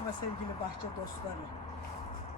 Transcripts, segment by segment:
Merhaba sevgili bahçe dostları.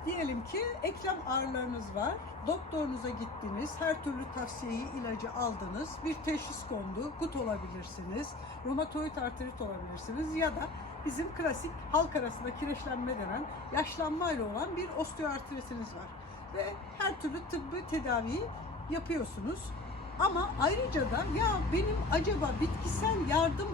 Diyelim ki eklem ağrılarınız var. Doktorunuza gittiniz. Her türlü tavsiyeyi, ilacı aldınız. Bir teşhis kondu. Gut olabilirsiniz. Romatoid artrit olabilirsiniz. Ya da bizim klasik halk arasında kireçlenme denen yaşlanmayla olan bir osteoartritiniz var. Ve her türlü tıbbi tedaviyi yapıyorsunuz. Ama ayrıca da ya benim acaba bitkisel yardım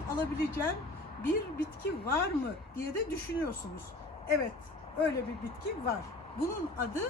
alabileceğim bir bitki var mı diye de düşünüyorsunuz. Evet, öyle bir bitki var. Bunun adı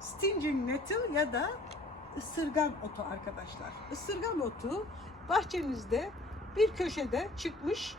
stinging nettle ya da ısırgan otu arkadaşlar. Isırgan otu bahçenizde bir köşede çıkmış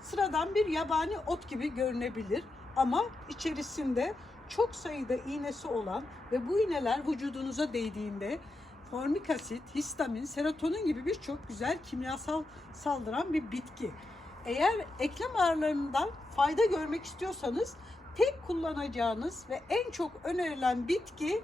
sıradan bir yabani ot gibi görünebilir ama içerisinde çok sayıda iğnesi olan ve bu iğneler vücudunuza değdiğinde formik asit, histamin, serotonin gibi birçok güzel kimyasal saldıran bir bitki. Eğer eklem ağrılarından fayda görmek istiyorsanız tek kullanacağınız ve en çok önerilen bitki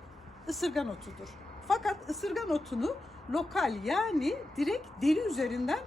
ısırgan otudur. Fakat ısırgan otunu lokal yani direkt deri üzerinden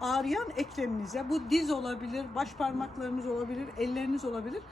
ağrıyan ekleminize bu diz olabilir, baş parmaklarınız olabilir, elleriniz olabilir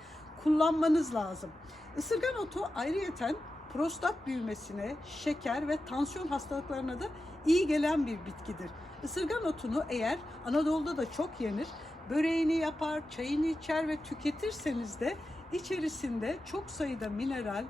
kullanmanız lazım. Isırgan otu ayrıyeten prostat büyümesine, şeker ve tansiyon hastalıklarına da iyi gelen bir bitkidir. Isırgan otunu eğer Anadolu'da da çok yenir, böreğini yapar, çayını içer ve tüketirseniz de içerisinde çok sayıda mineral,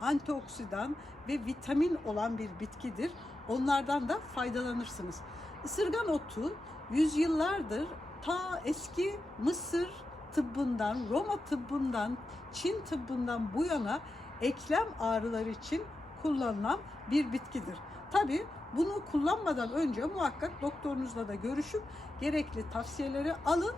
antioksidan ve vitamin olan bir bitkidir. Onlardan da faydalanırsınız. Isırgan otu yüzyıllardır ta eski Mısır tıbbından, Roma tıbbından, Çin tıbbından bu yana eklem ağrıları için kullanılan bir bitkidir. Tabi bunu kullanmadan önce muhakkak doktorunuzla da görüşüp gerekli tavsiyeleri alın.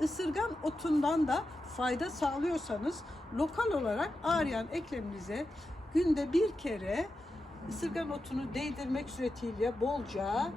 Isırgan otundan da fayda sağlıyorsanız lokal olarak ağrıyan ekleminize günde bir kere ısırgan otunu değdirmek suretiyle bolca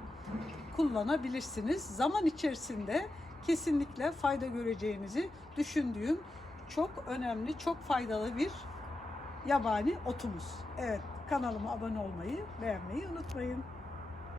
kullanabilirsiniz. Zaman içerisinde kesinlikle fayda göreceğinizi düşündüğüm çok önemli, çok faydalı bir yabani otumuz. Evet, kanalıma abone olmayı, beğenmeyi unutmayın.